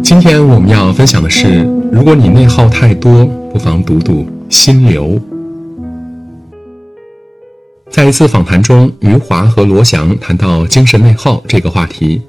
今天我们要分享的是，如果你内耗太多，不妨读读《心流》。在一次访谈中，余华和罗翔谈到精神内耗这个话题。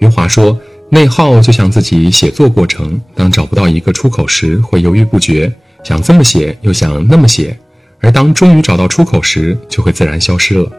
余华说：“内耗就像自己写作过程，当找不到一个出口时，会犹豫不决，想这么写又想那么写，而当终于找到出口时，就会自然消失了。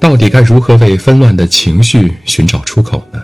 到底该如何为纷乱的情绪寻找出口呢？”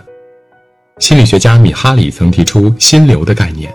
心理学家米哈里曾提出“心流”的概念。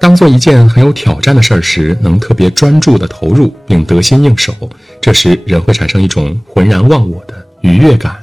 当做一件很有挑战的事儿时，能特别专注地投入并得心应手，这时人会产生一种浑然忘我的愉悦感。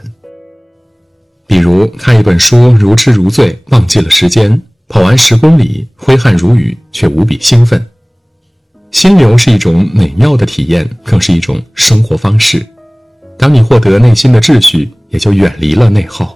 比如看一本书如痴如醉，忘记了时间；跑完十公里挥汗如雨，却无比兴奋。心流是一种美妙的体验，更是一种生活方式。当你获得内心的秩序，也就远离了内耗。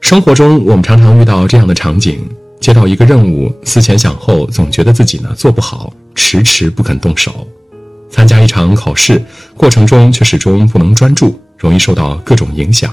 生活中，我们常常遇到这样的场景。接到一个任务，思前想后，总觉得自己呢做不好，迟迟不肯动手。参加一场考试，过程中却始终不能专注，容易受到各种影响。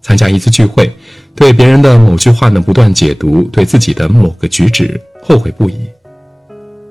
参加一次聚会，对别人的某句话呢不断解读，对自己的某个举止后悔不已。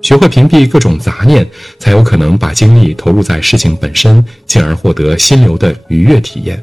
学会屏蔽各种杂念，才有可能把精力投入在事情本身，进而获得心流的愉悦体验。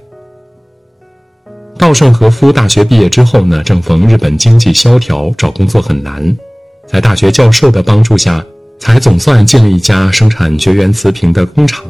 稻盛和夫大学毕业之后呢，正逢日本经济萧条，找工作很难。在大学教授的帮助下，才总算进了一家生产绝缘瓷瓶的工厂。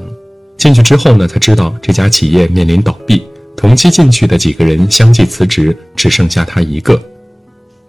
进去之后呢，才知道这家企业面临倒闭，同期进去的几个人相继辞职，只剩下他一个。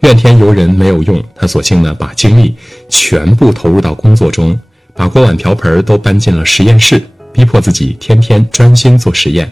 怨天尤人没有用，他索性呢把精力全部投入到工作中，把锅碗瓢盆都搬进了实验室，逼迫自己天天专心做实验。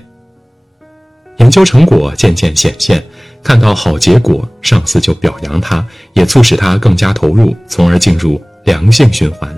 研究成果渐渐显现，看到好结果，上司就表扬他，也促使他更加投入，从而进入良性循环。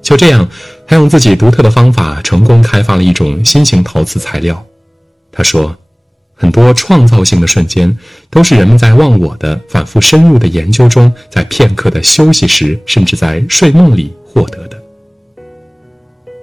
就这样，他用自己独特的方法，成功开发了一种新型陶瓷材料。他说，很多创造性的瞬间，都是人们在忘我的反复深入的研究中，在片刻的休息时，甚至在睡梦里获得的。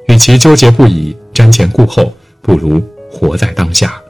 与其纠结不已、瞻前顾后，不如活在当下。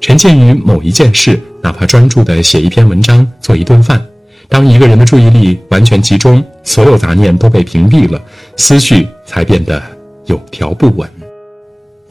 沉浸于某一件事，哪怕专注地写一篇文章、做一顿饭，当一个人的注意力完全集中，所有杂念都被屏蔽了，思绪才变得有条不紊。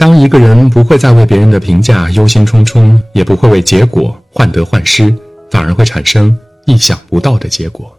当一个人不会再为别人的评价忧心忡忡，也不会为结果患得患失，反而会产生意想不到的结果。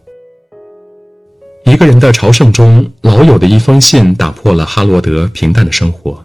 一个人的朝圣中，老友的一封信打破了哈罗德平淡的生活。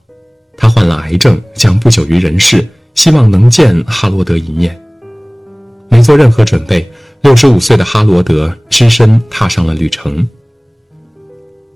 他患了癌症，将不久于人世。希望能见哈罗德一面，没做任何准备。六十五岁的哈罗德只身踏上了旅程。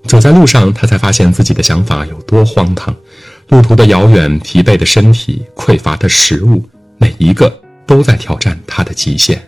走在路上，他才发现自己的想法有多荒唐。路途的遥远，疲惫的身体，匮乏的食物，每一个都在挑战他的极限。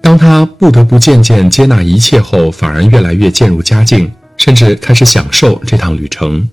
当他不得不渐渐接纳一切后，反而越来越渐入佳境，甚至开始享受这趟旅程。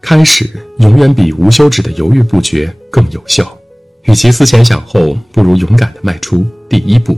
开始永远比无休止的犹豫不决更有效。与其思前想后，不如勇敢地迈出第一步。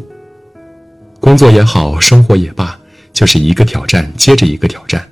工作也好，生活也罢，就是一个挑战接着一个挑战。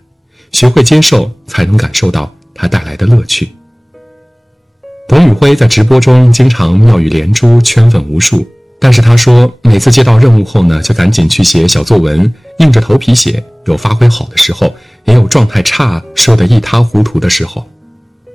学会接受，才能感受到它带来的乐趣。董宇辉在直播中经常妙语连珠，圈粉无数。但是他说，每次接到任务后呢，就赶紧去写小作文，硬着头皮写。有发挥好的时候。也有状态差、说得一塌糊涂的时候，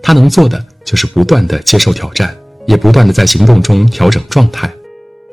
他能做的就是不断的接受挑战，也不断的在行动中调整状态。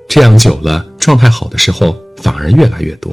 这样久了，状态好的时候反而越来越多。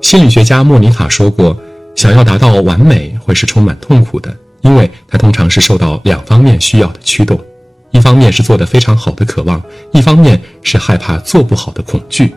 心理学家莫妮卡说过，想要达到完美会是充满痛苦的，因为它通常是受到两方面需要的驱动：一方面是做得非常好的渴望，一方面是害怕做不好的恐惧。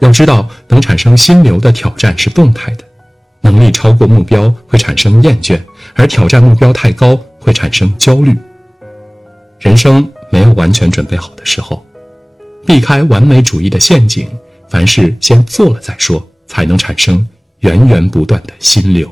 要知道，能产生心流的挑战是动态的，能力超过目标会产生厌倦，而挑战目标太高会产生焦虑。人生没有完全准备好的时候，避开完美主义的陷阱，凡事先做了再说，才能产生源源不断的心流。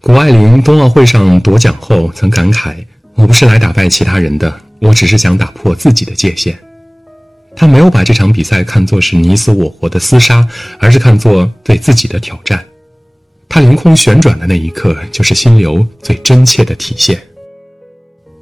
谷爱凌冬奥会上夺奖后曾感慨：“我不是来打败其他人的，我只是想打破自己的界限。”他没有把这场比赛看作是你死我活的厮杀，而是看作对自己的挑战。她凌空旋转的那一刻，就是心流最真切的体现。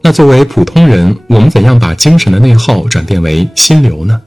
那作为普通人，我们怎样把精神的内耗转变为心流呢？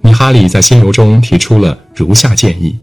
米哈里在心流中提出了如下建议：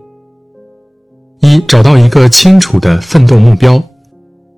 一、找到一个清楚的奋斗目标。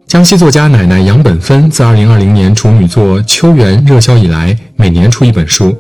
江西作家奶奶杨本芬自2020年处女作《秋园》热销以来，每年出一本书。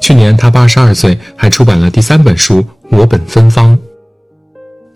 去年她82岁，还出版了第三本书《我本芬芳》。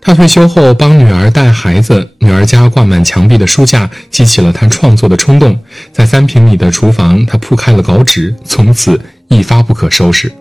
她退休后帮女儿带孩子，女儿家挂满墙壁的书架激起了她创作的冲动。在三平米的厨房，她铺开了稿纸，从此一发不可收拾。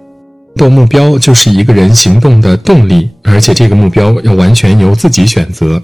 斗目标就是一个人行动的动力，而且这个目标要完全由自己选择。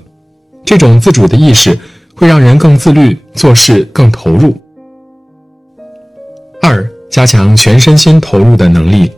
这种自主的意识。会让人更自律，做事更投入。二、加强全身心投入的能力。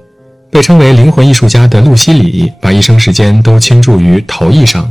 被称为灵魂艺术家的露西里，把一生时间都倾注于陶艺上。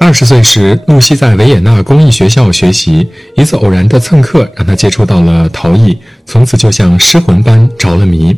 二十岁时，露西在维也纳工艺学校学习，一次偶然的蹭课让她接触到了陶艺，从此就像失魂般着了迷。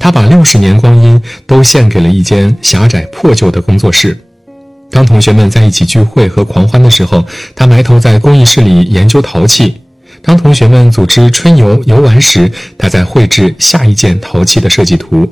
他把六十年光阴都献给了一间狭窄破旧的工作室。当同学们在一起聚会和狂欢的时候，他埋头在工艺室里研究陶器；当同学们组织春游游玩时，他在绘制下一件陶器的设计图。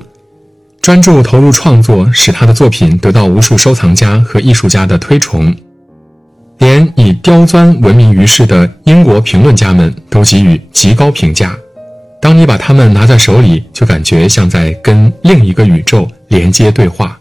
专注投入创作，使他的作品得到无数收藏家和艺术家的推崇，连以刁钻闻名于世的英国评论家们都给予极高评价。当你把它们拿在手里，就感觉像在跟另一个宇宙连接对话。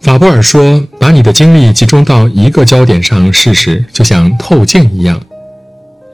法布尔说：“把你的精力集中到一个焦点上试试，就像透镜一样，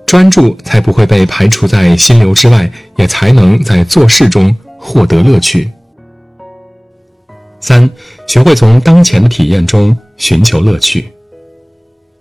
专注才不会被排除在心流之外，也才能在做事中获得乐趣。”三、学会从当前的体验中寻求乐趣。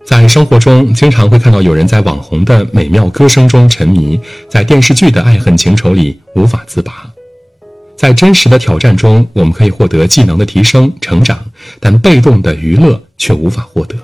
在生活中，经常会看到有人在网红的美妙歌声中沉迷，在电视剧的爱恨情仇里无法自拔。在真实的挑战中，我们可以获得技能的提升、成长，但被动的娱乐却无法获得。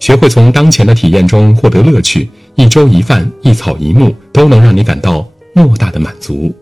学会从当前的体验中获得乐趣，一粥一饭、一草一木都能让你感到莫大的满足。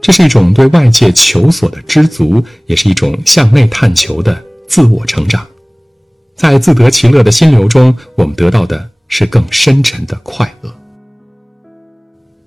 这是一种对外界求索的知足，也是一种向内探求的自我成长。在自得其乐的心流中，我们得到的是更深沉的快乐。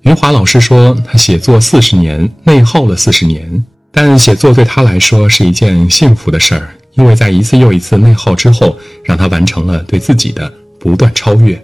余华老师说，他写作四十年，内耗了四十年，但写作对他来说是一件幸福的事儿，因为在一次又一次内耗之后，让他完成了对自己的不断超越。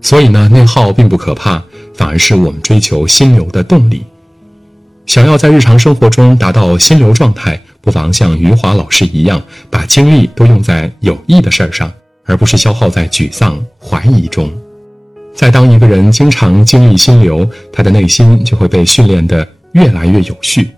所以呢，内耗并不可怕，反而是我们追求心流的动力。想要在日常生活中达到心流状态，不妨像余华老师一样，把精力都用在有益的事儿上，而不是消耗在沮丧、怀疑中。在当一个人经常经历心流，他的内心就会被训练得越来越有序，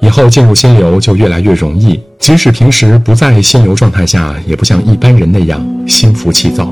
以后进入心流就越来越容易。即使平时不在心流状态下，也不像一般人那样心浮气躁。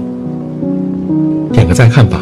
点个再看吧，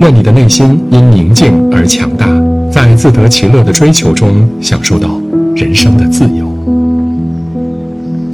愿你的内心因宁静而强大，在自得其乐的追求中享受到人生的自由。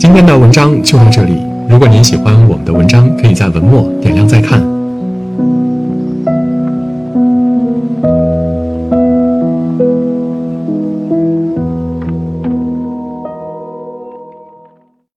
今天的文章就到这里，如果您喜欢我们的文章，可以在文末点亮再看。